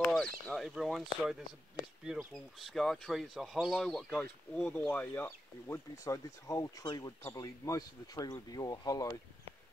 Alright uh, everyone, so there's a, this beautiful scar tree. It's a hollow, what goes all the way up. It would be, so this whole tree would probably, most of the tree would be all hollow.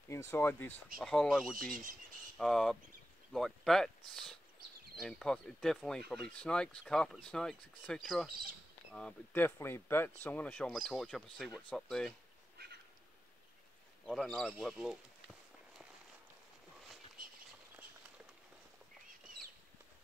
Inside this a hollow would be uh, like bats and definitely probably snakes, carpet snakes, etc. Uh, but definitely bats. I'm going to show my torch up and see what's up there. I don't know, we'll have a look.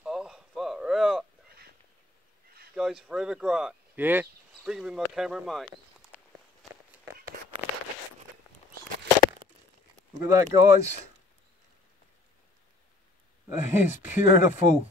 Oh, far out. Goes forever great. Yeah? Bring me my camera, mate. Look at that, guys. That is beautiful.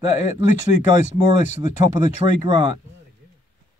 That it literally goes more or less to the top of the tree, Grant.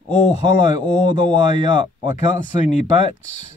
All hollow, all the way up. I can't see any bats.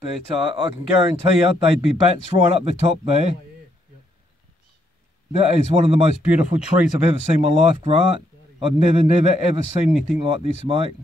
But uh, I can guarantee you they'd be bats right up the top there. That is one of the most beautiful trees I've ever seen in my life, Grant. I've never, never, ever seen anything like this, mate.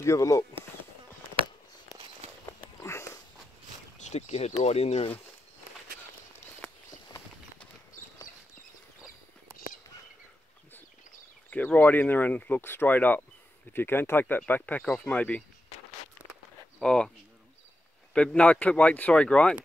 You have a look. Stick your head right in there and get right in there and look straight up. If you can, take that backpack off maybe. Oh, but no, wait, sorry, Grant.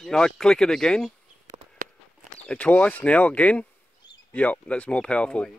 Yes. No, click it again. And twice, now again. Yep, that's more powerful. Oh, yeah.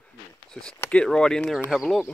So get right in there and have a look.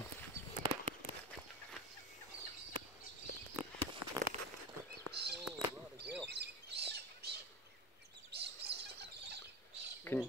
Can,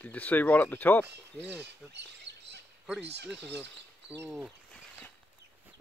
Did you see right up the top? Yeah, pretty, this is a, ooh,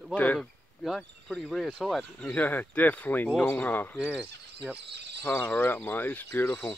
one De of the, you know, pretty rare sight. Yeah, definitely awesome. Noongar. Yeah, yep. Far out mate, it's beautiful.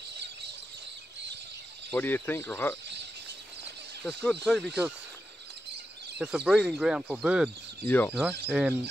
What do you think, right? It's good too because it's a breeding ground for birds. Yeah. You know, and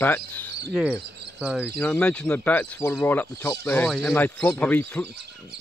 bats. Yeah. So you know, imagine the bats were right up the top there, oh, yeah. and they probably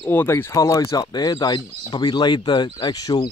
all these hollows up there. They probably lead the actual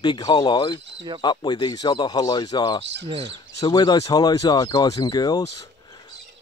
big hollow yep. up where these other hollows are. Yeah. So where those hollows are, guys and girls,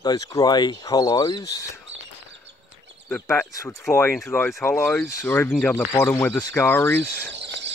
those grey hollows, the bats would fly into those hollows, or even down the bottom where the scar is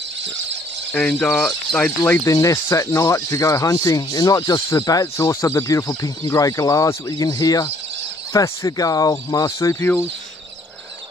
and uh, they'd leave their nests at night to go hunting. And not just the bats also the beautiful pink and grey galahs that you can hear. Phascogale marsupials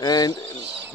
and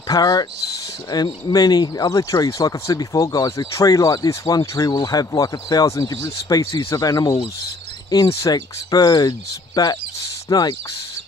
parrots and many other trees. Like I've said before guys a tree like this one tree will have like a thousand different species of animals. Insects birds bats snakes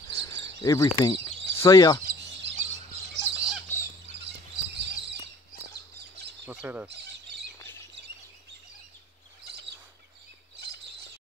everything. See ya. What's that?